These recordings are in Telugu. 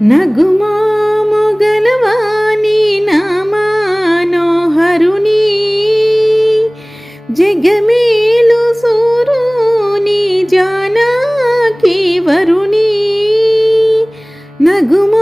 నగుమాముగలవాణి నామానోహరుని జగమేలు సూరుని జానాకి వరుణి నగుమ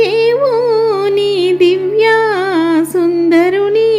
దేవుని దివ్యా సుందరుని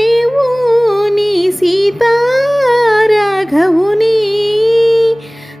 శ్రీవాసుదేవుని సీతారాఘవుని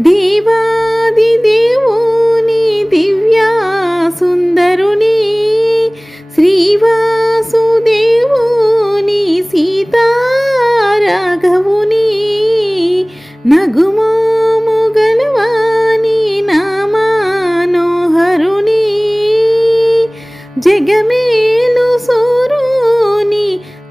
దేవాది దేవుని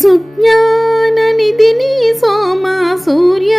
సుజ్ఞాననిధిని సోమ సూర్యాలోచనుని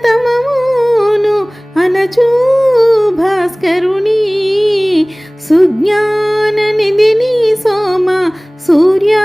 అజ్ఞానతమమును అనచూ భాస్కరుని సుజ్ఞాననిధిని సోమ సూర్యాలోచనుని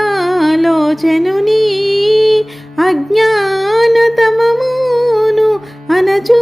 అజ్ఞానతమమును అనచూ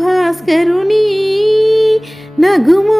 భాస్కరుని నగుము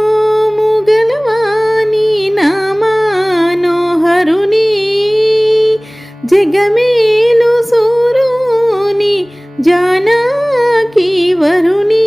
సూరుని జానకి వరుని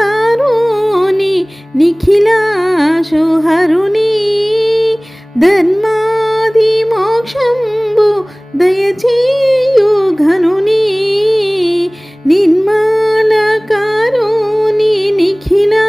నిర్మాణకారుని నిఖిలాశుహరుని ధర్మాది మోక్షంబు దయచేయు ఘనుని నిర్మాణకారుని నిఖిలాశుహరుని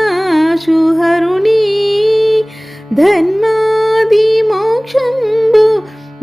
ధర్మాది మోక్షంబు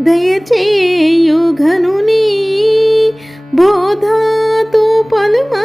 దయచేయు ఘనుని బోధాతో పలుమా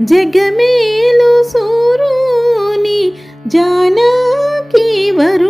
జగమేలు సూరుని జానకి వరు